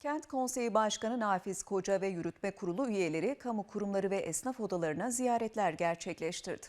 Kent Konseyi Başkanı Nafiz Koca ve Yürütme Kurulu üyeleri kamu kurumları ve esnaf odalarına ziyaretler gerçekleştirdi.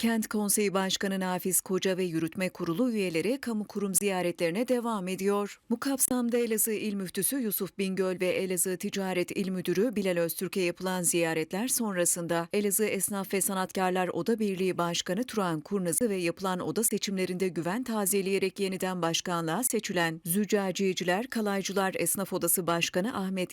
Kent Konseyi Başkanı Nafiz Koca ve Yürütme Kurulu üyeleri kamu kurum ziyaretlerine devam ediyor. Bu kapsamda Elazığ İl Müftüsü Yusuf Bingöl ve Elazığ Ticaret İl Müdürü Bilal Öztürk'e yapılan ziyaretler sonrasında Elazığ Esnaf ve Sanatkarlar Oda Birliği Başkanı Turan Kurnazı ve yapılan oda seçimlerinde güven tazeleyerek yeniden başkanlığa seçilen Züccaciyeciler, Kalaycılar Esnaf Odası Başkanı Ahmet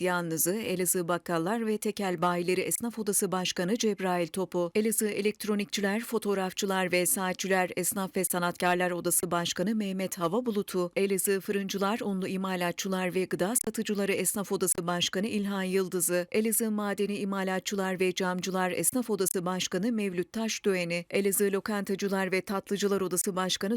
Yalnız'ı, Elazığ Bakkallar ve Tekel Bayileri Esnaf Odası Başkanı Cebrail Topu, Elazığ Elektronikçiler, Fotoğrafçılar ve Saatçiler Esnaf ve Sanatkarlar Odası Başkanı Mehmet Hava Bulutu, Elazığ Fırıncılar, Unlu İmalatçılar ve Gıda Satıcıları Esnaf Odası Başkanı İlhan Yıldız'ı, Elazığ Madeni İmalatçılar ve Camcılar Esnaf Odası Başkanı Mevlüt Taşdöğen'i, Elazığ Lokantacılar ve Tatlıcılar Odası Başkanı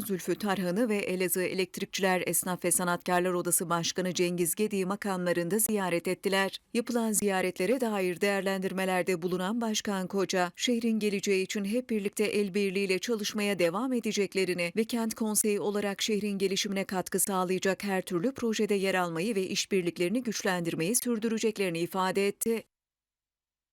Zülfü Tarhan'ı ve Elazığ Elektrikçiler Esnaf ve Sanatkarlar Odası Başkanı Cengiz Gedi makamlarında ziyaret ettiler. Yapılan ziyaretlere dair değerlendirmelerde bulunan Başkan Koca, şehrin geleceği için hep birlikte el birliğiyle çalışmaya devam edeceklerini ve kent konseyi olarak şehrin gelişimine katkı sağlayacak her türlü projede yer almayı ve işbirliklerini güçlendirmeyi sürdüreceklerini ifade etti.